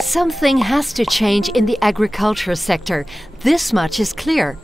Something has to change in the agriculture sector. This much is clear.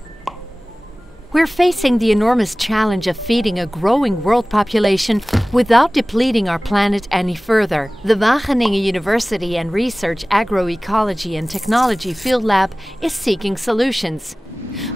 We're facing the enormous challenge of feeding a growing world population without depleting our planet any further. The Wageningen University and Research Agroecology and Technology Field Lab is seeking solutions.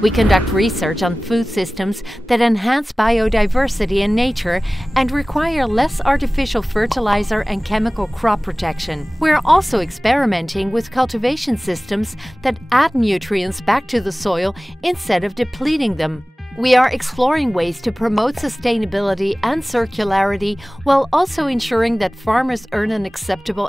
We conduct research on food systems that enhance biodiversity in nature and require less artificial fertilizer and chemical crop protection. We're also experimenting with cultivation systems that add nutrients back to the soil instead of depleting them. We are exploring ways to promote sustainability and circularity while also ensuring that farmers earn an acceptable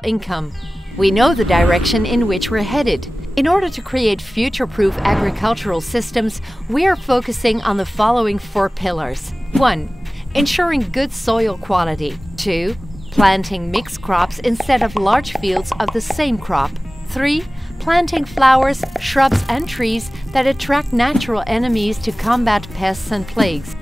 income. We know the direction in which we're headed. In order to create future proof agricultural systems, we are focusing on the following four pillars 1. Ensuring good soil quality. 2. Planting mixed crops instead of large fields of the same crop. 3. Planting flowers, shrubs, and trees that attract natural enemies to combat pests and plagues.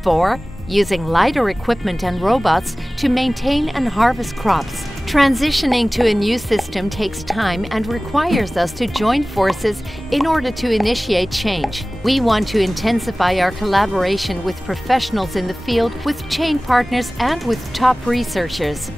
4 using lighter equipment and robots to maintain and harvest crops. Transitioning to a new system takes time and requires us to join forces in order to initiate change. We want to intensify our collaboration with professionals in the field, with chain partners, and with top researchers.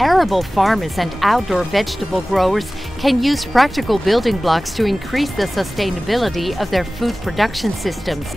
Arable farmers and outdoor vegetable growers can use practical building blocks to increase the sustainability of their food production systems.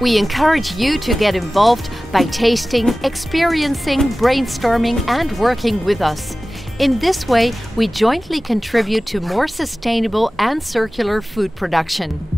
We encourage you to get involved by tasting, experiencing, brainstorming, and working with us. In this way, we jointly contribute to more sustainable and circular food production.